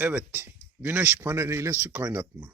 Evet, güneş paneliyle su kaynatma.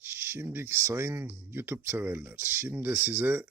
Şimdiki sayın YouTube severler, şimdi size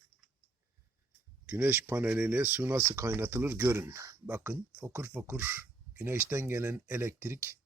güneş paneliyle su nasıl kaynatılır görün. Bakın fokur fokur güneşten gelen elektrik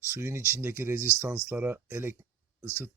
suyun içindeki rezistanslara elek ısıt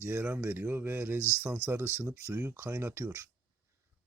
ceyran veriyor ve rezistanslar ısınıp suyu kaynatıyor.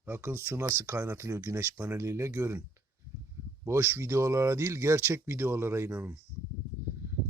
Bakın su nasıl kaynatılıyor güneş paneliyle görün. Boş videolara değil gerçek videolara inanın.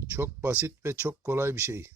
Çok basit ve çok kolay bir şey.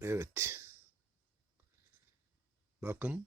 Evet. Bakın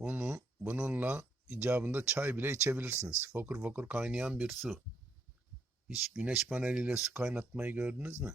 bunu bununla icabında çay bile içebilirsiniz. Fokur fokur kaynayan bir su. Hiç güneş paneliyle su kaynatmayı gördünüz mü?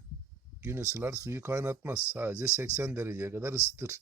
Gün ısılar suyu kaynatmaz. Sadece 80 dereceye kadar ısıtır.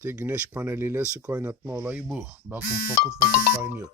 İşte güneş paneliyle su kaynatma olayı bu. Bakın fokur fokur kaynıyor.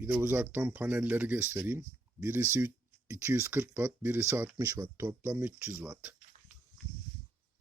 Bir de uzaktan panelleri göstereyim. Birisi 240 watt, birisi 60 watt. Toplam 300 watt.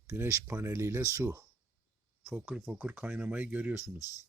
Güneş paneliyle su. Fokur fokur kaynamayı görüyorsunuz.